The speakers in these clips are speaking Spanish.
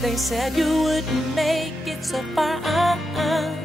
They said you wouldn't make it so far. Uh-uh.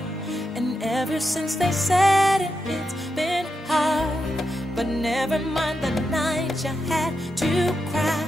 And ever since they said it, it's been hard. But never mind the night you had to cry.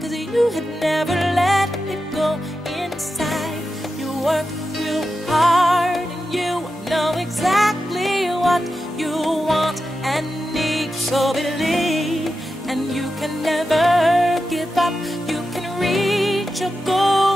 Cause you had never let it go inside. You worked real hard and you know exactly what you want and need. So believe, and you can never give up. You can reach your goals.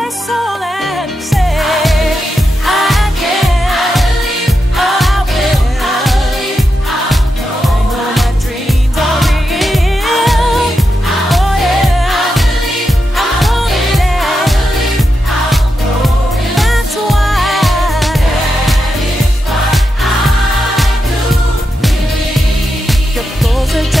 to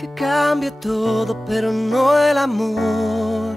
que cambie todo, pero no el amor.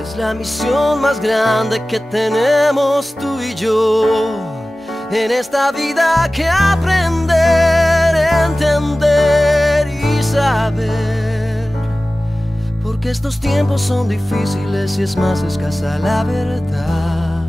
Es la misión más grande que tenemos tú y yo en esta vida que aprender, entender y saber. Porque estos tiempos son difíciles y es más escasa la verdad.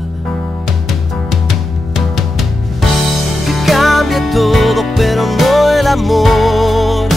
que cambie todo, pero no el amor.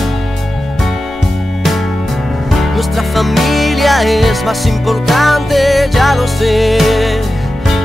Nuestra familia es más importante, ya lo sé,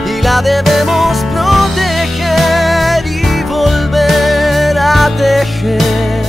y la debemos proteger y volver a tejer.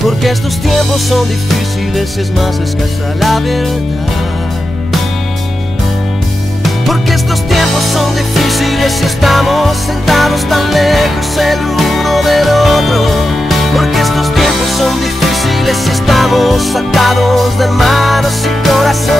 Porque estos tiempos son difíciles, es más escasa la verdad. Porque estos tiempos son difíciles y estamos sentados tan lejos el uno del otro. Y estamos atados de manos y corazón.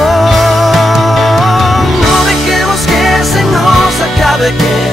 No dejemos que se nos acabe que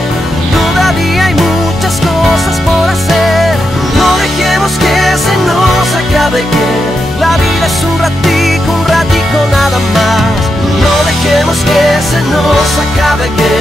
todavía hay muchas cosas por hacer. No dejemos que se nos acabe que la vida es un ratico, un ratico nada más. No dejemos que se nos acabe que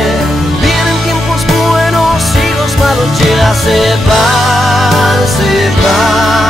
vienen tiempos buenos y los malos ya se van, se van,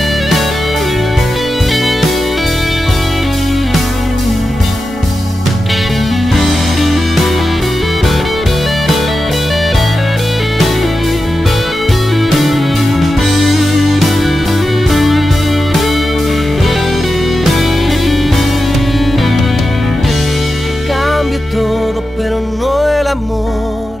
pero no el amor.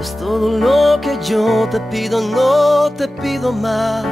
Es todo lo que yo te pido, no te pido más.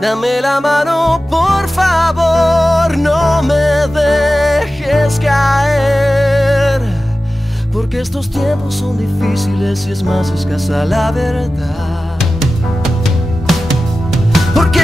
Dame la mano, por favor, no me dejes caer. Porque estos tiempos son difíciles y es más escasa la verdad.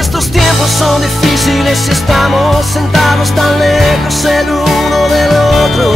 Estos tiempos son difíciles si estamos sentados tan lejos el uno del otro.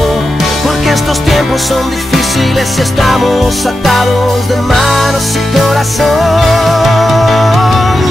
Porque estos tiempos son difíciles si estamos atados de manos y corazón.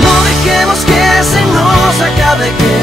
No dejemos que se nos acabe que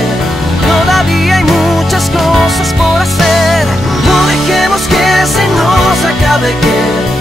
todavía hay muchas cosas por hacer. No dejemos que se nos acabe que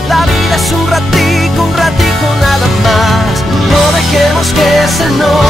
la vida es un ratico, un ratico nada más. No dejemos que se nos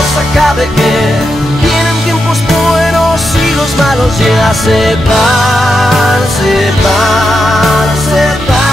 vienen tiempos buenos y los malos ya se van, se van, se van.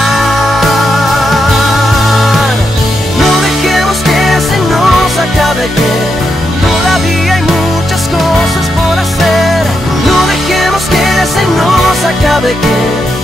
No dejemos que se nos acabe que todavía hay muchas cosas por hacer. No dejemos que se nos acabe que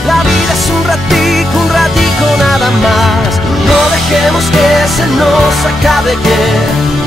la vida es un ratico, un ratico nada más. No dejemos que se nos acabe que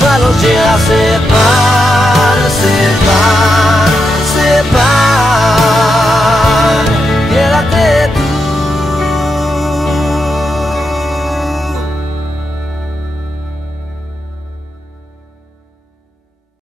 malos llega a separarse. Separ.